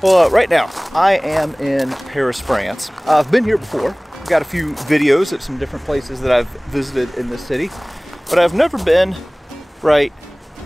Well, uh, right now I am in Paris, France. Uh, I've been here before. I've got a few videos at some different places that I've visited in this city, but I've never been right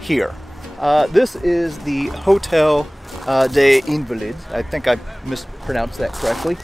here. Uh, this is the Hotel uh, des Invalides. I think I mispronounced that correctly.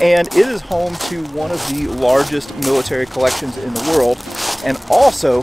And it is home to one of the largest military collections in the world, and also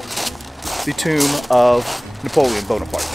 the tomb of Napoleon Bonaparte.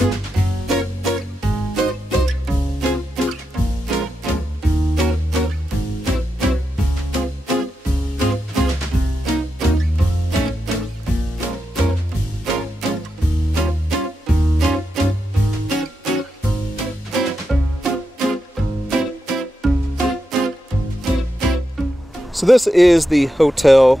So this is the Hotel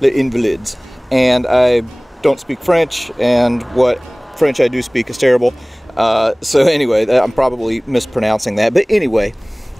Les Invalides, and I don't speak French, and what French I do speak is terrible. Uh, so anyway, I'm probably mispronouncing that. But anyway,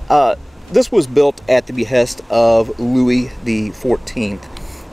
uh, this was built at the behest of Louis the 14th.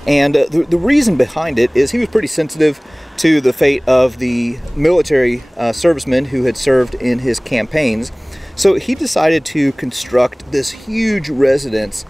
And uh, the, the, reason behind it is he was pretty sensitive to the fate of the military uh, servicemen who had served in his campaigns. So he decided to construct this huge residence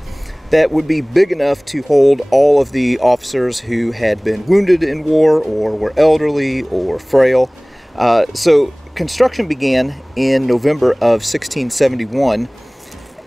that would be big enough to hold all of the officers who had been wounded in war or were elderly or frail. Uh, so construction began in November of 1671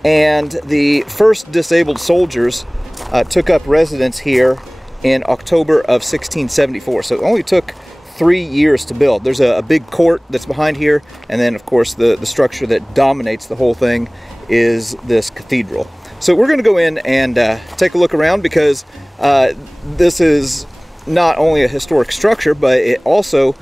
and the first disabled soldiers uh, took up residence here in October of 1674. So it only took three years to build. There's a, a, big court that's behind here, and then of course the, the structure that dominates the whole thing is this cathedral. So we're going to go in and uh, take a look around because uh, this is not only a historic structure, but it also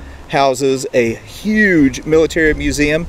houses a huge military museum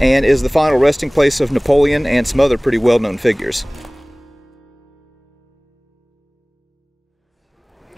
and is the final resting place of Napoleon and some other pretty well-known figures.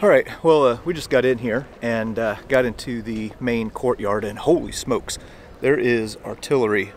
All right, well, uh, we just got in here and uh, got into the main courtyard and holy smokes, there is artillery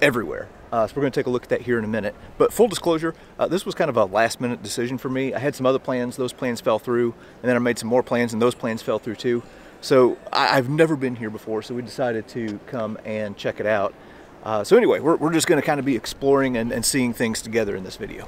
everywhere. Uh, so we're going to take a look at that here in a minute. But full disclosure, uh, this was kind of a last minute decision for me. I had some other plans, those plans fell through, and then I made some more plans and those plans fell through too. So I, have never been here before, so we decided to come and check it out. Uh, so anyway, we're, we're just going to kind of be exploring and, and, seeing things together in this video.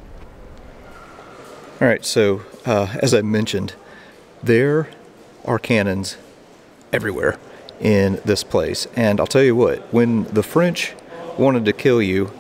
All right, so uh, as I mentioned, there are cannons everywhere in this place. And I'll tell you what, when the French wanted to kill you,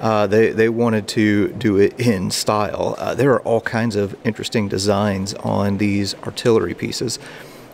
uh, they, they wanted to do it in style. Uh, there are all kinds of interesting designs on these artillery pieces.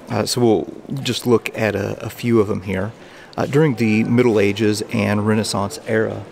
Uh, so we'll just look at a, a few of them here. Uh, during the Middle Ages and Renaissance era,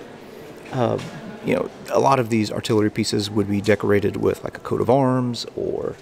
uh, you know, a lot of these artillery pieces would be decorated with like a coat of arms or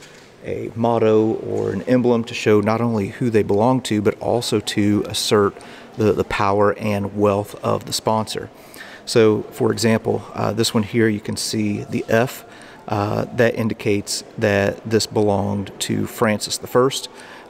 a motto or an emblem to show not only who they belong to, but also to assert the, the power and wealth of the sponsor. So, for example, uh, this one here, you can see the F. Uh, that indicates that this belonged to Francis I,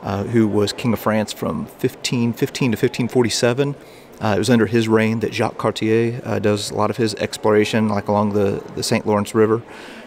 uh, who was King of France from 1515 to 1547. Uh, it was under his reign that Jacques Cartier uh, does a lot of his exploration, like along the, the St. Lawrence River.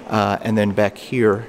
Uh, and then back here,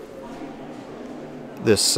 this,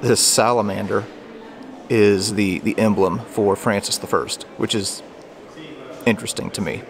this salamander is the, the emblem for Francis I, which is interesting to me.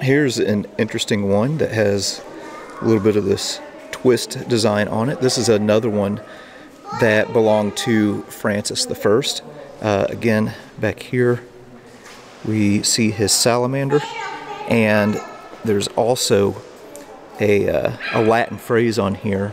Here's an interesting one that has a little bit of this twist design on it. This is another one that belonged to Francis I. Uh, again, back here we see his salamander, and there's also a, uh, a Latin phrase on here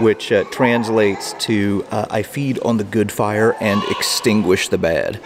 which uh, translates to uh, I feed on the good fire and extinguish the bad.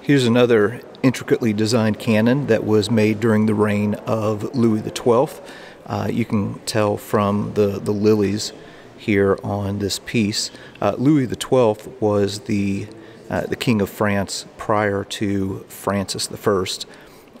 Here's another intricately designed cannon that was made during the reign of Louis XII. Uh, you can tell from the, the lilies here on this piece. Uh, Louis XII was the, uh, the king of France prior to Francis I.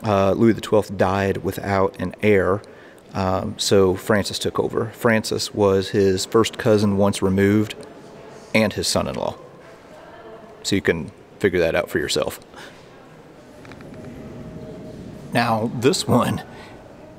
Uh, Louis XII died without an heir. Um, so Francis took over. Francis was his first cousin once removed and his son in law. So you can figure that out for yourself. Now, this one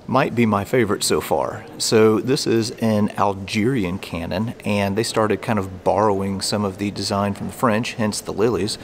might be my favorite so far. So this is an Algerian cannon, and they started kind of borrowing some of the design from the French, hence the lilies.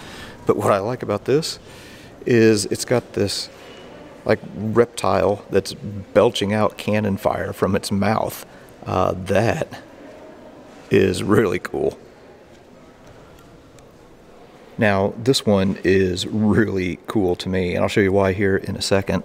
But what I like about this is it's got this like reptile that's belching out cannon fire from its mouth. Uh, that is really cool. Now, this one is really cool to me, and I'll show you why here in a second.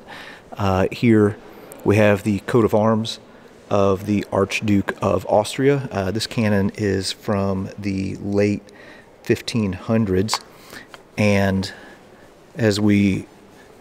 Uh, here we have the coat of arms of the Archduke of Austria. Uh, this cannon is from the late 1500s, and as we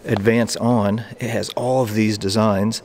advance on, it has all of these designs.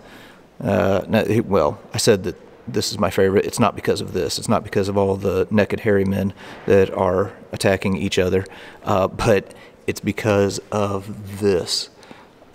Uh, well, I said that this is my favorite. It's not because of this. It's not because of all the naked hairy men that are attacking each other, uh, but it's because of this.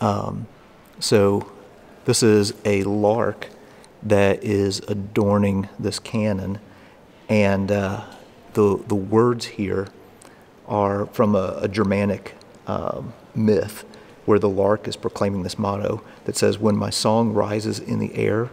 Um, so this is a lark that is adorning this cannon, and uh, the the words here are from a, a Germanic um, myth where the lark is proclaiming this motto that says, "When my song rises in the air,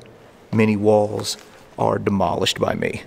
many walls are demolished by me.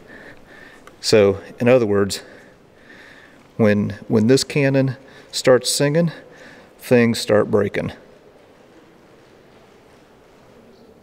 So, in other words, when when this cannon starts singing, things start breaking.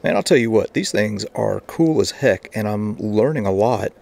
And I'll tell you what, these things are cool as heck, and I'm learning a lot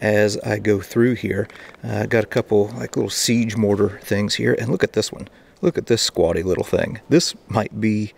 as I go through here. I uh, got a couple like little siege mortar things here, and look at this one. Look at this squatty little thing. This might be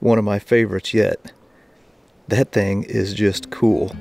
one of my favorites yet. That thing is just cool.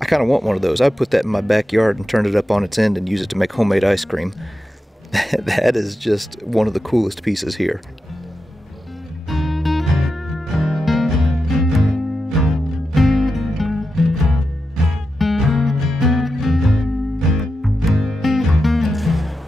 I kind of want one of those. I put that in my backyard and turn it up on its end and use it to make homemade ice cream. that is just one of the coolest pieces here.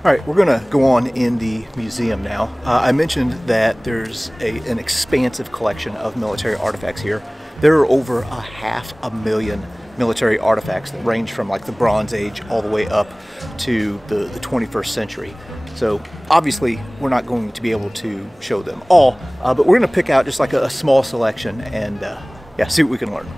All right, we're to go on in the museum now. Uh, I mentioned that there's a, an expansive collection of military artifacts here. There are over a half a million military artifacts that range from like the Bronze Age all the way up to the, the 21st century. So obviously we're not going to be able to show them all, uh, but we're to pick out just like a, a small selection and uh, yeah, see what we can learn.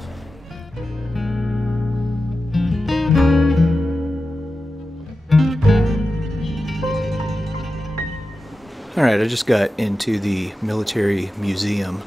All right, I just got into the military museum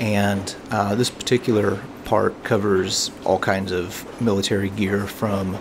and uh, this particular part covers all kinds of military gear from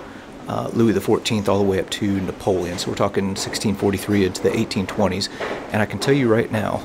uh, Louis XIV all the way up to Napoleon. So we're talking 1643 into the 1820s. And I can tell you right now,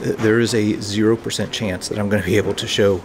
there is a 0% chance that I'm going to be able to show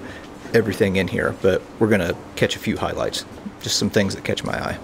everything in here, but we're going to catch a few highlights, just some things that catch my eye.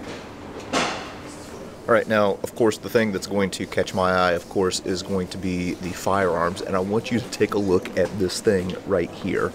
All right, now, of course, the thing that's going to catch my eye, of course, is going to be the firearms, and I want you to take a look at this thing right here.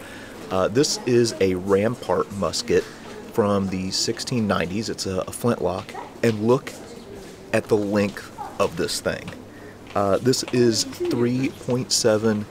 Uh, this is a Rampart musket from the 1690s. It's a, a flintlock, and look at the length of this thing. Uh, this is 3.7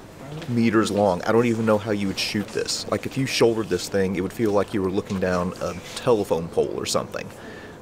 meters long. I don't even know how you would shoot this. Like if you shouldered this thing, it would feel like you were looking down a telephone pole or something.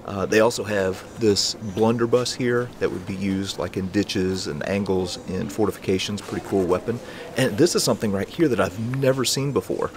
Uh, they also have this blunderbuss here that would be used like in ditches and angles in fortifications. Pretty cool weapon. And this is something right here that I've never seen before.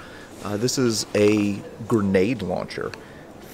Uh, this is a grenade launcher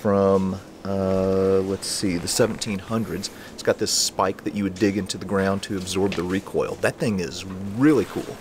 from, uh, let's see, the 1700s. It's got this spike that you would dig into the ground to absorb the recoil. That thing is really cool.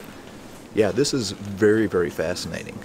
Yeah, this is very, very fascinating.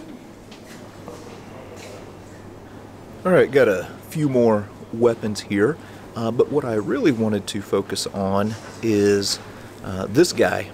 All right, got a few more weapons here. Uh, but what I really wanted to focus on is uh, this guy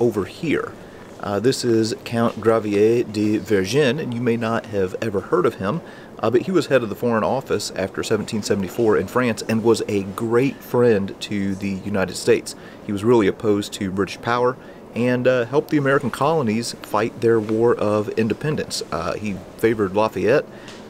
over here. Uh, this is Count Gravier de Vergennes, and you may not have ever heard of him, uh, but he was head of the Foreign Office after 1774 in France and was a great friend to the United States. He was really opposed to British power and uh, helped the American colonies fight their war of independence. Uh, he favored Lafayette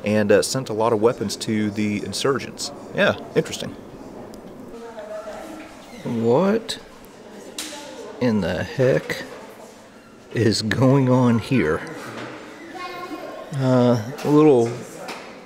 and uh, sent a lot of weapons to the insurgents. Yeah, interesting. What in the heck is going on here? Uh, a little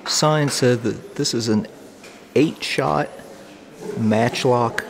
sign said that this is an eight shot matchlock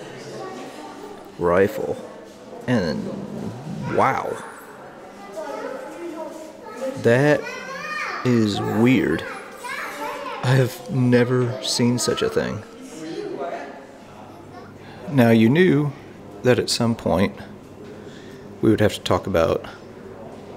rifle. And wow. That is weird. I have never seen such a thing. Now, you knew that at some point we would have to talk about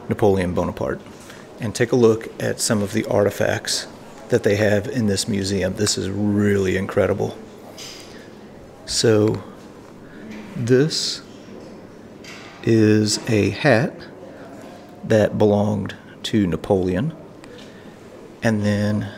Napoleon Bonaparte and take a look at some of the artifacts that they have in this museum. This is really incredible. So, this is a hat that belonged to Napoleon. And then,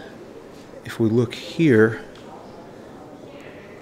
if we look here,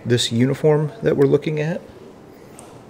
this uniform that we're looking at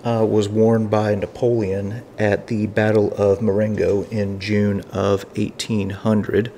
uh, was worn by Napoleon at the Battle of Marengo in June of 1800.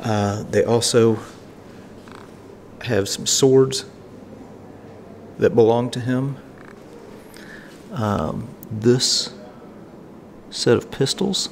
Uh, they also have some swords that belong to him. Um, this set of pistols.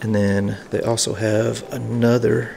And then they also have another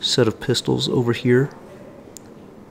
set of pistols over here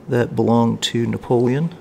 that belonged to Napoleon.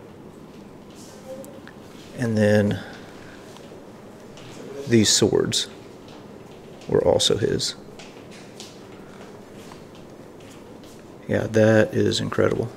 And then these swords were also his. Yeah, that is incredible.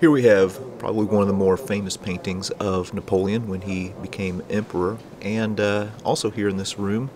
Here we have probably one of the more famous paintings of Napoleon when he became emperor. And uh, also here in this room,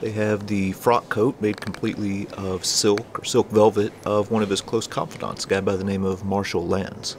they have the frock coat made completely of silk or silk velvet of one of his close confidants, a guy by the name of Marshal Lannes.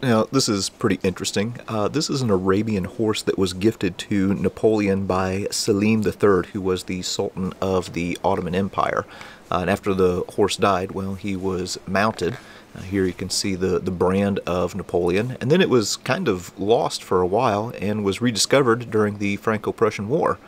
Now, this is pretty interesting. Uh, this is an Arabian horse that was gifted to Napoleon by Selim III, who was the Sultan of the Ottoman Empire. Uh, and after the horse died, well, he was mounted. Uh, here you can see the, the brand of Napoleon. And then it was kind of lost for a while and was rediscovered during the Franco-Prussian War.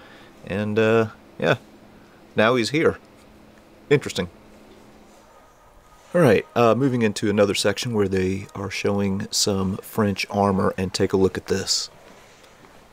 And, uh, yeah, now he's here. Interesting. Alright, uh, moving into another section where they are showing some French armor, and take a look at this.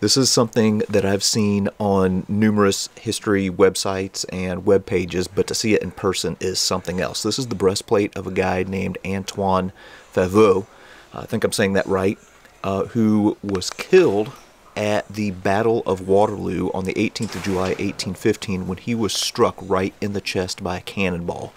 This is something that I've seen on numerous history websites and web pages, but to see it in person is something else. This is the breastplate of a guy named Antoine Fauveau, I think I'm saying that right, uh, who was killed at the Battle of Waterloo on the 18th of July 1815 when he was struck right in the chest by a cannonball.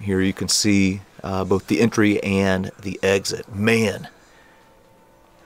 Here you can see uh, both the entry and the exit. Man,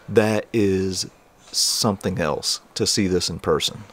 that is something else to see this in person.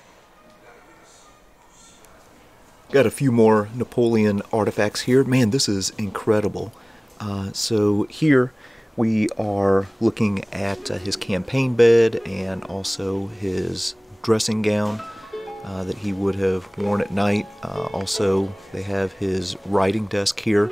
Got a few more Napoleon artifacts here. Man, this is incredible. Uh, so here we are looking at uh, his campaign bed and also his dressing gown uh, that he would have worn at night. Uh, also, they have his writing desk here.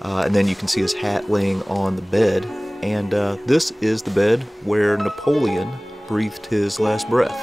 Uh, and then you can see his hat laying on the bed. And uh, this is the bed where Napoleon breathed his last breath.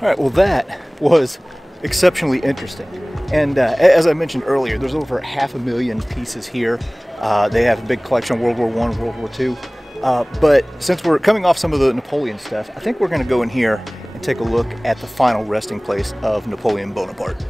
All right, well, that was exceptionally interesting. And uh, as I mentioned earlier, there's over half a million pieces here. Uh, they have a big collection of World War One, World War Two. Uh, but since we're coming off some of the Napoleon stuff, I think we're going to go in here and take a look at the final resting place of Napoleon Bonaparte.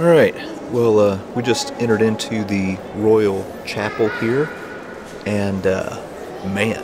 All right, well, uh, we just entered into the Royal Chapel here, and uh, man,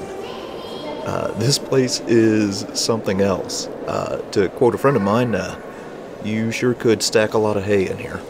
uh, this place is something else. Uh, to quote a friend of mine, uh, you sure could stack a lot of hay in here.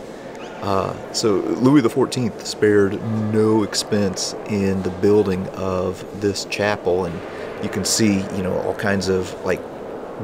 Uh, so Louis XIV spared no expense in the building of this chapel, and you can see, you know, all kinds of like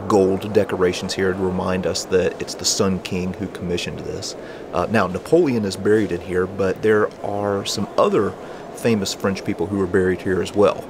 gold decorations here to remind us that it's the Sun King who commissioned this. Uh, now, Napoleon is buried in here, but there are some other famous French people who are buried here as well.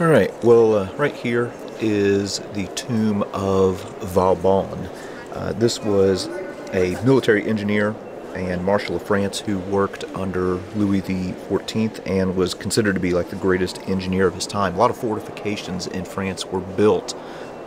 All right, well, uh, right here is the tomb of Vauban. Uh, this was a military engineer and Marshal of France who worked under Louis XIV and was considered to be like the greatest engineer of his time. A lot of fortifications in France were built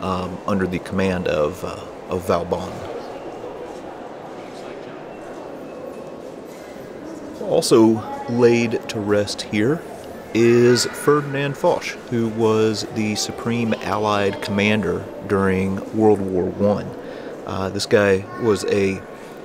um, under the command of, uh, of Vauban. Also laid to rest here is Ferdinand Foch, who was the supreme Allied commander during World War One. Uh, this guy was a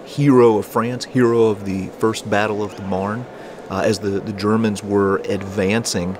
hero of France, hero of the First Battle of the Marne. Uh, as the, the Germans were advancing,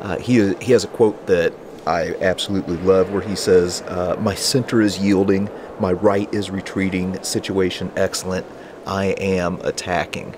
uh, he, he has a quote that I absolutely love where he says, uh, My center is yielding, my right is retreating, situation excellent, I am attacking.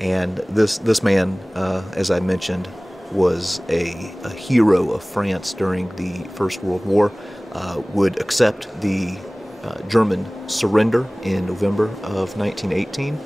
And this, this man, uh, as I mentioned, was a, a, hero of France during the First World War, uh, would accept the uh, German surrender in November of 1918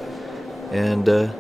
and uh,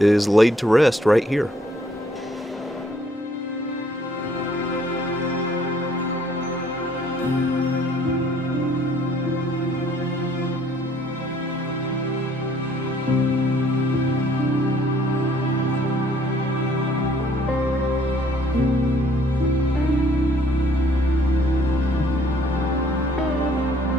is laid to rest right here.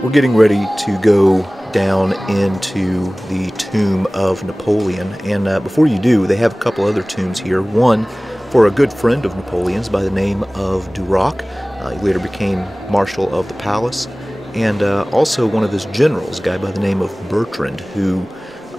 Right, we're getting ready to go down into the tomb of Napoleon. And uh, before you do, they have a couple other tombs here. One for a good friend of Napoleon's by the name of Duroc. Uh, he later became Marshal of the Palace. And uh, also one of his generals, a guy by the name of Bertrand, who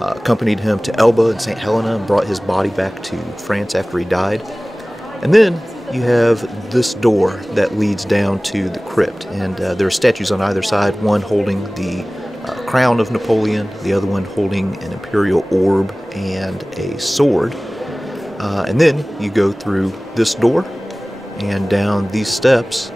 uh, accompanied him to Elba and St. Helena and brought his body back to France after he died. And then you have this door that leads down to the crypt, and uh, there are statues on either side, one holding the uh, crown of Napoleon, the other one holding an imperial orb and a sword. Uh, and then you go through this door and down these steps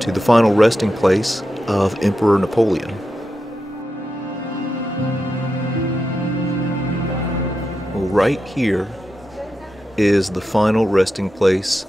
to the final resting place of Emperor Napoleon. Well, right here is the final resting place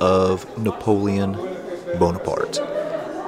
of Napoleon Bonaparte.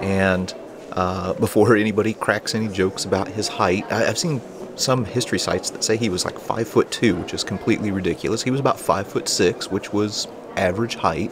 And uh, before anybody cracks any jokes about his height, I, have seen some history sites that say he was like five foot two, which is completely ridiculous. He was about five foot six, which was average height.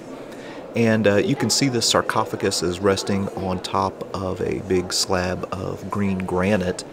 And uh, you can see the sarcophagus is resting on top of a big slab of green granite.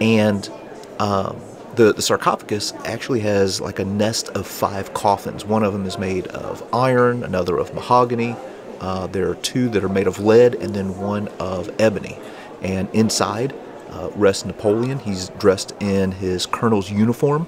And um, the, the sarcophagus actually has like a nest of five coffins. One of them is made of iron, another of mahogany. Uh, there are two that are made of lead, and then one of ebony. And inside uh, rests Napoleon. He's dressed in his colonel's uniform,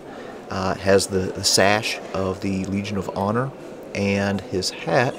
uh, has the, the sash of the Legion of Honor, and his hat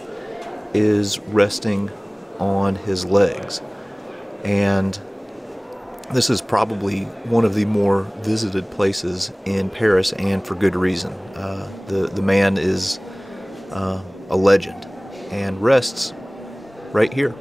is resting on his legs. And this is probably one of the more visited places in Paris, and for good reason. Uh, the the man is uh, a legend, and rests right here.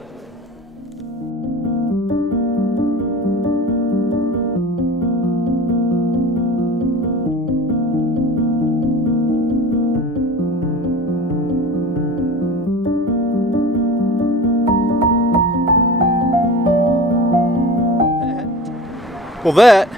Well, that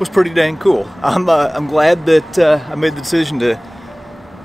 was pretty dang cool. I'm, uh, I'm glad that uh, I made the decision to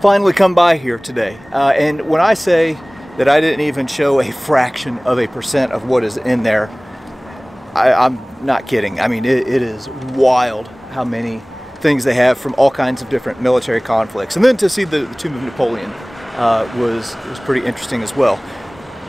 finally come by here today. Uh, and when I say that I didn't even show a fraction of a percent of what is in there, I, am not kidding. I mean, it, it is wild how many things they have from all kinds of different military conflicts. And then to see the, the Tomb of Napoleon uh, was, was pretty interesting as well.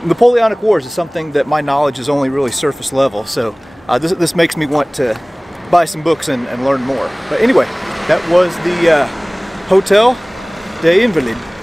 Napoleonic Wars is something that my knowledge is only really surface level, so uh, this, this makes me want to buy some books and, and learn more. But anyway, that was the uh, Hotel des Invalides.